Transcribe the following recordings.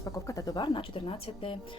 Розпаковка та товар на 14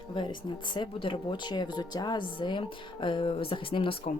вересня. Це буде робоче взуття з е, захисним носком.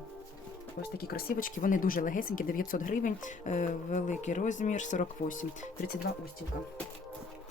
Ось такі кросівочки, вони дуже легесенькі, 900 гривень, е, великий розмір 48, 32 устілка.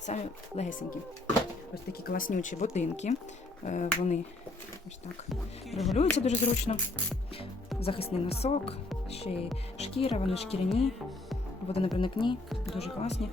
Самі легесенькі. Ось такі класнючі ботинки. Е, вони ось так регулюються дуже зручно. Захисний носок, ще й шкіра, вони шкіряні, водонепроникні, дуже класні.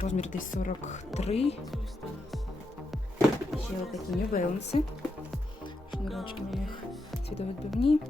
Розмір десь 43. Ще отакі New Balance. Шнурочки у них світовідбивні.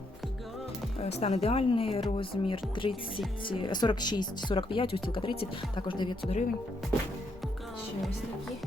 Е, Стан ідеальний, розмір 30, 46-45, устілка 30, також 900 гривень. Ще ось такі.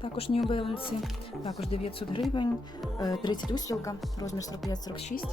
Також New Balance, також 900 гривень, е, 30 устілка, розмір 45-46.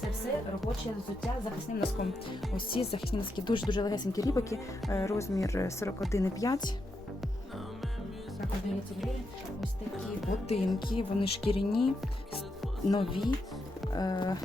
Це все робоче взуття з захисним носком. Ось ці захисні носки дуже-дуже легесенькі рібаки, е, розмір 41,5. Також 900 гривень. Ось такі ботинки, вони шкіряні, нові. Е,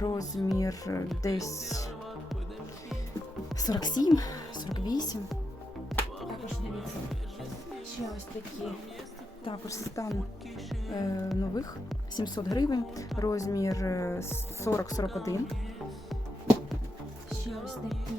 розмір десь 47, 48. Також дивіться. Ще ось такі. Також стан е, нових 700 гривень, розмір е, 40-41. Ще ось такі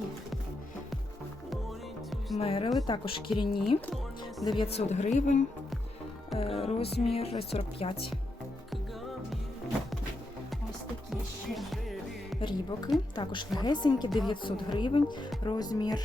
мерили, також шкіряні, 900 гривень, е, розмір 45. Ось такі ще рібоки, також легесенькі, 900 гривень, розмір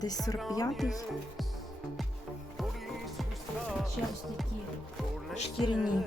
десь 45. Ще ось такі шкіряні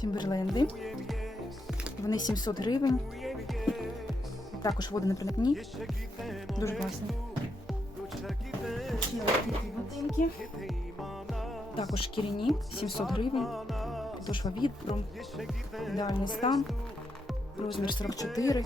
тімберленди. Вони 700 гривень. Також водонепроникні. Дуже класні. Ще ботинки. Також шкіряні, 700 гривень. Подошва вібру. Ідеальний стан. Розмір 44.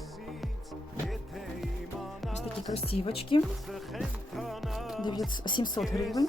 Ось такі кросівочки. 900 700 гривень.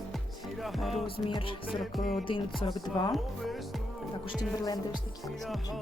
Розмір 41-42. Також тімберленди ось такі класні.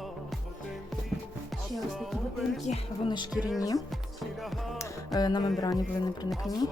Ще ось такі Вони шкіряні. Е, На мембрані були не проникні.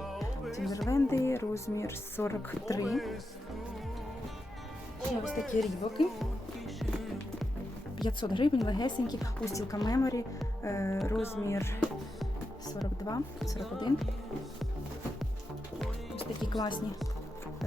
Тімберленди, розмір 43. Ще ось такі рібоки. 500 гривень, легесенькі, устілка меморі, е, розмір 42, 41. Ось такі класні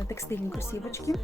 е, текстильні кросівочки.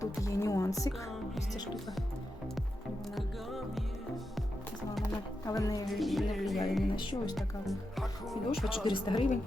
Тут є нюансик. Ось ця штука. Зламана, але не, не впливає ні на що. Ось така в них підошва 400 гривень.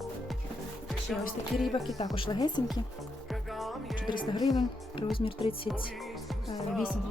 Ще ось такі рібаки, також легесенькі. 400 гривень, розмір 38 38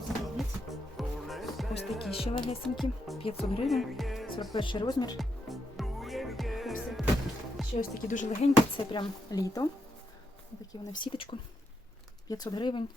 Ось такі ще легесенькі, 500 гривень, 41 розмір. Ще ось такі дуже легенькі, це прям літо. Ось Такі вони в сіточку. 500 гривень,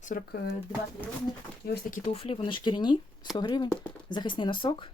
42 розмір. І ось такі туфлі, вони шкіряні, 100 гривень, захисний носок.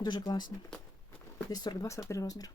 Дуже класно. Десь 42-43 розмір.